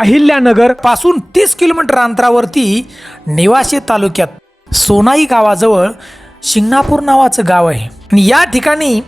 अहिल्यानगरपासून तीस किलोमीटर अंतरावरती नेवासे तालुक्यात सोनाई गावाजवळ शिंगणापूर नावाचं गाव आहे. आणि या ठिकाणी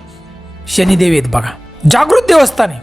शनिदेव आहेत बघा. जागृत देवस्थान आहे.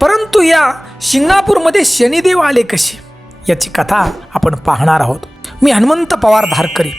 परंतु या शिंगणापूरमध्ये शनिदेव आले कसे? याची कथा आपण पाहणार आहोत. मी हनुमंत पवार धारकरी.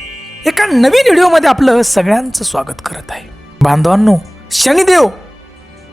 एका नवीन व्हिडिओमध्ये आपलं सगळ्यांचं स्वागत करत आहे. बांधवांनो शनिदेव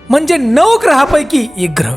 म्हणजे नऊ ग्रहापैकी एक ग्रह.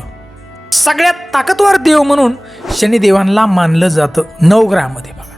सगळ्यात ताकदवर देव म्हणून शनिदेवांना मानलं जातं नवग्रहामध्ये बघा.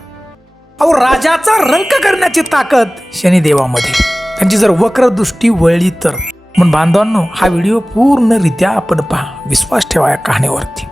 अहो राजाचा रंक करण्याची ताकद शनिदेवामध्ये. त्यांची जर वक्रदृष्टी वळली तर. म्हणून बांधवांनो हा व्हिडिओ पूर्णरित्या आपण पहा. विश्वास ठेवा या कहाणीवरती.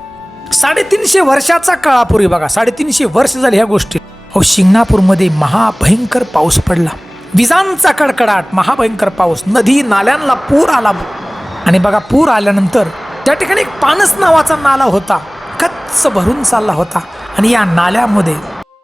साडेतीनशे वर्षाचा काळापूर्वी बघा. साडेतीनशे वर्ष झाले ह्या गोष्टी. अहो शिंगणापूरमध्ये महाभयंकर पाऊस पडला. विजांचा कडकडाट महाभयंकर पाऊस. नदी नाल्यांना पूर आला. आणि बघा पूर आल्यानंतर त्या ठिकाणी एक पानस नावाचा नाला होता. कच्च भरून चालला होता. आणि या नाल्यामध्ये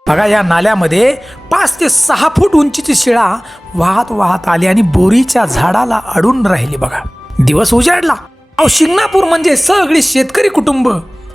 बघा या नाल्यामध्ये पाच ते सहा फूट उंचीची शिळा वाहत वाहत आली आणि बोरीच्या झाडाला अडून राहिली बघा. दिवस उजाडला. अहो शिंगणापूर म्हणजे सगळी शेतकरी कुटुंब.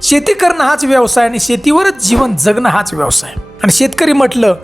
शेती करणं हाच व्यवसाय आणि शेतीवरच जीवन जगणं हाच व्यवसाय. आणि शेतकरी म्हटलं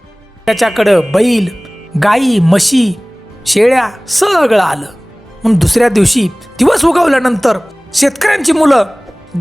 त्याच्याकडं बैल गाई म्हशी शेळ्या सगळं आलं. मग दुसऱ्या दिवशी दिवस उगवल्यानंतर शेतकऱ्यांची मुलं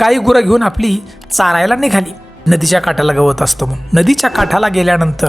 गाई गुरं घेऊन आपली चारायला निघाली. नदीच्या काठाला गवत असतं म्हणून. नदीच्या काठाला गेल्यानंतर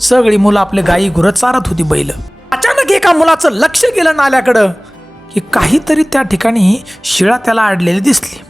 सगळी मुलं आपले गाई गुरं चारत होती बैल. अचानक एका मुलाचं लक्ष गेलं नाल्याकडं की काहीतरी त्या ठिकाणी शिळा त्याला अडलेली दिसली.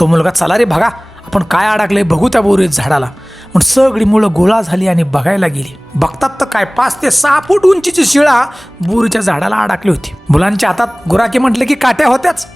तो मुलगा चला रे बघा आपण काय अडकले बघू त्या बोरीत झाडाला. पण सगळी मुलं गोळा झाली आणि बघायला गेली. बघतात तर काय पाच ते सहा फूट उंचीची शिळा बोरीच्या झाडाला अडकली होती. मुलांच्या हातात गुराकी म्हटलं की काट्या होत्याच.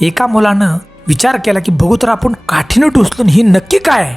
एका मुलानं विचार केला की बघू तर आपण काठीनं टोचलो ही नक्की काय आहे?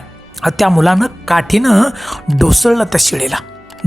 त्या मुलानं काठीनं डोसळलं त्या शिळेला.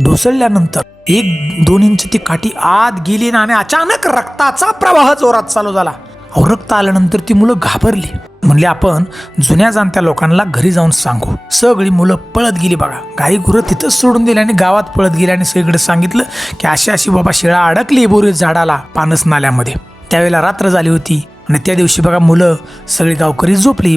डोसळल्यानंतर एक दोन इंच ती काठी आत गेली ना आणि अचानक रक्ताचा प्रवाह जोरात चालू झाला. रक्त आल्यानंतर ती मुलं घाबरली. म्हणले आपण जुन्या जाणत्या लोकांना घरी जाऊन सांगू. सगळी मुलं पळत गेली बघा. गाई गुरं तिथंच सोडून दिली आणि गावात पळत गेली आणि सगळीकडे सांगितलं की अशी अशी बाबा शिळा अडकली बोरी झाडाला पानस नाल्यामध्ये. त्यावेळेला रात्र झाली होती. आणि त्या दिवशी बघा मुलं सगळी गावकरी झोपली ही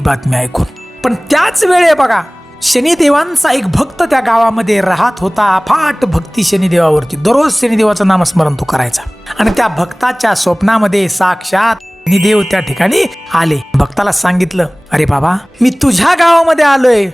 बातमी ऐकून. पण त्याच वेळे बघा शनिदेवांचा एक भक्त त्या गावामध्ये राहत होता. अफाट भक्ती शनिदेवावरती. दररोज शनिदेवाचं नामस्मरण तो करायचा. आणि त्या भक्ताच्या स्वप्नामध्ये साक्षात शनिदेव त्या ठिकाणी आले. भक्ताला सांगितलं अरे बाबा मी तुझ्या गावामध्ये आलोय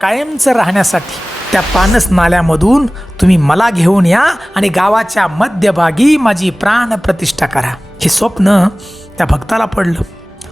कायमचं राहण्यासाठी. त्या पानस नाल्यामधून तुम्ही मला घेऊन या आणि गावाच्या मध्यभागी माझी प्राण प्रतिष्ठा करा. हे स्वप्न त्या भक्ताला पडलं.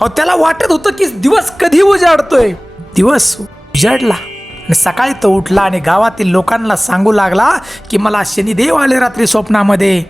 अहो त्याला वाटत होतं की दिवस कधी उजाडतोय. दिवस उजाडला. आणि सकाळी तो उठला आणि गावातील लोकांना सांगू लागला की मला शनिदेव आले रात्री स्वप्नामध्ये.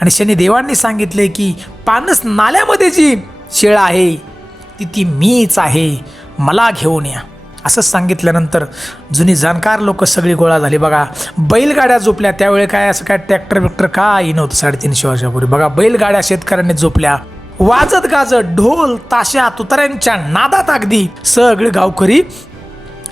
आणि शनिदेवांनी सांगितले की पानस नाल्यामध्ये जी शेळ आहे ती ती मीच आहे. मला घेऊन या. असं सांगितल्यानंतर जुनी जाणकार लोक सगळी गोळा झाली. बघा बैलगाड्या झोपल्या. त्यावेळी काय असं काय ट्रॅक्टर बिक्टर काही नव्हतं साडेतीनशे वर्षापूर्वी. बघा बैलगाड्या शेतकऱ्यांनी झोपल्या. वाजत गाजत ढोल ताशा तुतऱ्यांच्या नादात अगदी सगळे गावकरी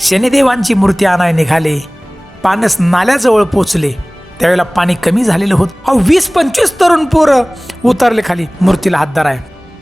शनिदेवांची मूर्ती आणाय निघाले. पानस नाल्याजवळ पोचले. त्यावेळेला पाणी कमी झालेलं होतं. अहो वीस पंचवीस तरुण पोरं उतरले खाली. मूर्तीला हात धराय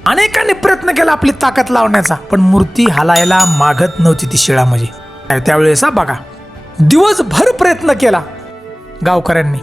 अनेकांनी प्रयत्न केला आपली ताकद लावण्याचा पण मूर्ती हलायला मागत नव्हती ती शिळा म्हणजे त्यावेळेस हा बघा दिवसभर प्रयत्न केला गावकऱ्यांनी.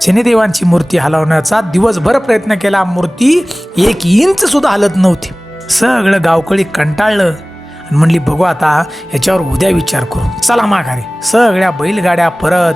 शनिदेवांची मूर्ती हलवण्याचा दिवसभर प्रयत्न केला. मूर्ती एक इंच सुद्धा हलत नव्हती. सगळं गावकळी कंटाळलं. आणि म्हणली बघू आता याच्यावर उद्या विचार करू. चला माघारी. सगळ्या बैलगाड्या परत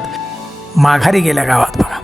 माघारी गेल्या गावात बघा.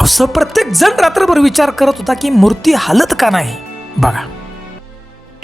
असं प्रत्येक जण रात्रभर विचार करत होता की मूर्ती हलत का नाही? बघा.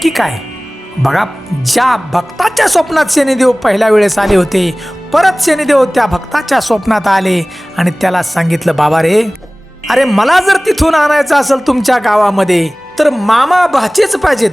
ठीक आहे. बघा ज्या भक्ताच्या स्वप्नात शनिदेव पहिल्या वेळेस आले होते परत शनिदेव त्या भक्ताच्या स्वप्नात आले आणि त्याला सांगितलं बाबा रे अरे मला जर तिथून आणायचं असेल तुमच्या गावामध्ये तर मामा भाचेच पाहिजेत.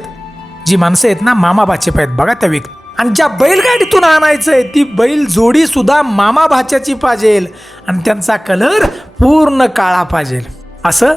जी माणसं आहेत ना मामा भाचे पाहिजेत. बघा त्या व्यक्ती. आणि ज्या बैलगाडीतून आणायचंय ती बैल जोडी सुद्धा मामा भाच्याची पाहिजेल आणि त्यांचा कलर पूर्ण काळा पाहिजेल असं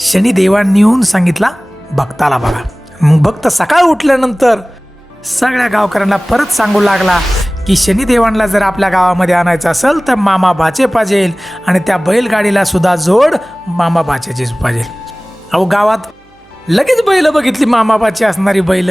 शनिदेवांनी येऊन सांगितला भक्ताला बघा. मग भक्त सकाळ उठल्यानंतर सगळ्या गावकऱ्यांना परत सांगू लागला की शनिदेवांना जर आपल्या गावामध्ये आणायचं असेल तर मामा भाचे पाहिजेल आणि त्या बैलगाडीला सुद्धा जोड मामा भाच्याचीच पाहिजे अहो गावात लगेच बैल बघितली मामा भाची असणारी बैल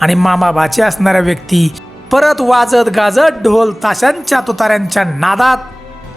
आणि मामा भाचे असणाऱ्या व्यक्ती. परत वाजत गाजत ढोल ताशांच्या तुताऱ्यांच्या नादात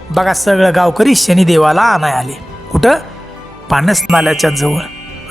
बघा सगळं गावकरी शनिदेवाला आणाय आले. कुठं? पानस नाल्याच्या जवळ.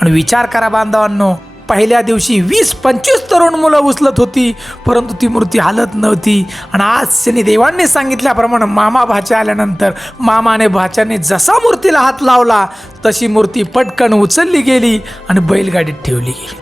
आणि विचार करा बांधवांनो पहिल्या दिवशी वीस पंचवीस तरुण मुलं उचलत होती. परंतु ती मूर्ती हालत नव्हती. आणि आज शनिदेवांनी सांगितल्याप्रमाणे मामा भाच्या आल्यानंतर मामाने भाच्याने जसा मूर्तीला हात लावला तशी मूर्ती पटकन उचलली गेली आणि बैलगाडीत ठेवली गेली.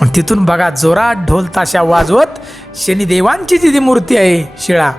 आणि तिथून बघा जोरात ढोल ताशा वाजवत शनिदेवांची जी ती मूर्ती आहे शिळा.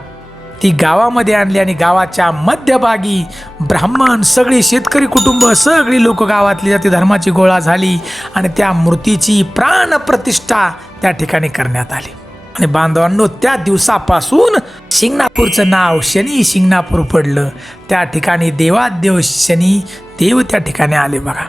ती गावामध्ये आणली आणि गावाच्या मध्यभागी ब्राह्मण सगळी शेतकरी कुटुंब सगळी लोक गावातली जाती धर्माची गोळा झाली आणि त्या मूर्तीची प्राणप्रतिष्ठा त्या ठिकाणी करण्यात आली. आणि बांधवांनो त्या दिवसापासून शिंगणापूरचं नाव शनी शिंगणापूर पडलं. त्या ठिकाणी देवादेव शनी देव त्या ठिकाणी आले बघा.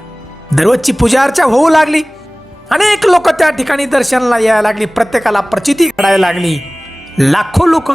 दररोजची पूजा अर्चा होऊ लागली. अनेक लोक त्या ठिकाणी दर्शनाला यायला लागली. प्रत्येकाला प्रचिती घडायला लागली. लाखो लोक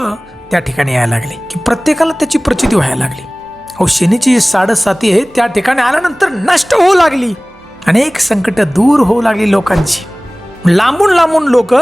त्या ठिकाणी यायला लागले की प्रत्येकाला त्याची प्रचिती व्हायला लागली. अहो शनीची जी साडेसाती आहे त्या ठिकाणी आल्यानंतर नष्ट होऊ लागली. अनेक संकट दूर होऊ लागली लोकांची. लांबून लांबून लोक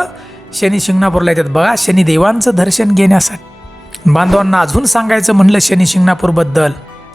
शनी शिंगणापूरला येतात. बघा शनी देवांचं दर्शन घेण्यासाठी. बांधवांना अजून सांगायचं म्हणलं शनी शिंगणापूरबद्दल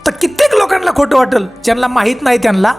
तर कित्येक लोकांना खोटं वाटेल. ज्यांना माहीत नाही त्यांना.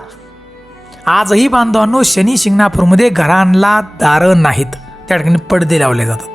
आजही बांधवांनो शनी शिंगणापूरमध्ये घरांना दारं नाहीत. त्या ठिकाणी पडदे लावले जातात.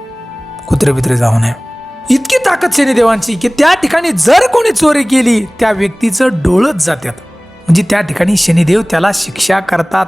कुत्रे बित्रे जाऊ नये. इतकी ताकद शनिदेवांची की त्या ठिकाणी जर कोणी चोरी केली त्या व्यक्तीचं डोळच जातात म्हणजे त्या ठिकाणी शनिदेव त्याला शिक्षा करतात.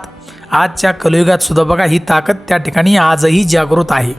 आजच्या कलयुगात सुद्धा बघा ही ताकद त्या ठिकाणी आजही जागृत आहे.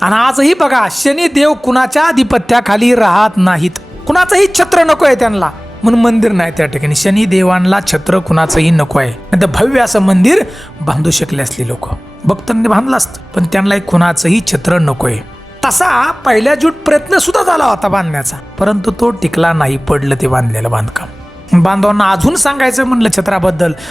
आणि आजही बघा शनिदेव कुणाच्या आधिपत्याखाली राहत नाहीत. कुणाचंही छत्र नको आहे त्यांना. म्हणून मंदिर नाही त्या ठिकाणी. शनिदेवांना छत्र कुणाचंही नको आहे. नाही तर भव्य असं मंदिर बांधू शकले असले लोक. भक्तांनी बांधलं असतं पण त्यांना कुणाचंही छत्र नको आहे तसा पहिल्या जूट प्रयत्न सुद्धा झाला होता बांधण्याचा. परंतु तो टिकला नाही पडलं ते बांधलेलं बांधकाम. बांधवांना अजून सांगायचं म्हणलं छत्राबद्दल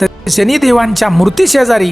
तर शनिदेवांच्या मूर्ती शेजारी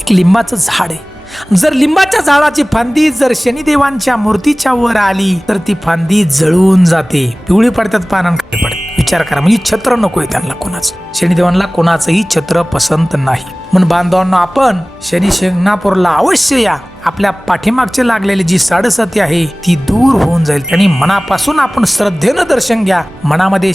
एक लिंबाचं झाड आहे. जर लिंबाच्या झाडाची फांदी जर शनिदेवांच्या मूर्तीच्या वर आली तर ती फांदी जळून जाते. पिवळी पडतात पानांखाली पडते विचार करा म्हणजे छत्र नकोय त्यांना कोणाचं. शनिदेवांना कोणाचंही छत्र पसंत नाही. म्हणून बांधवांना आपण शनी शिंगणापूरला अवश्य या. आपल्या पाठीमागचे लागलेली जी साडेसाती आहे ती दूर होऊन जाईल. आणि मनापासून आपण श्रद्धेनं दर्शन घ्या. मनामध्ये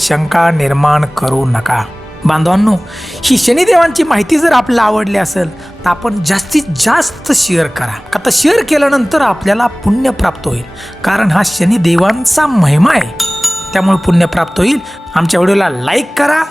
शंका निर्माण करू नका. बांधवांनो ही शनिदेवांची माहिती जर आपल्याला आवडली असेल तर आपण जास्तीत जास्त शेअर करा. आता शेअर केल्यानंतर आपल्याला पुण्य प्राप्त होईल. कारण हा शनिदेवांचा महिमा आहे. त्यामुळे पुण्य प्राप्त होईल. आमच्या व्हिडिओला लाईक करा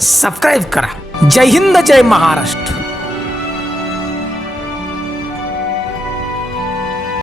सबस्क्राईब करा. जय हिंद जय महाराष्ट्र.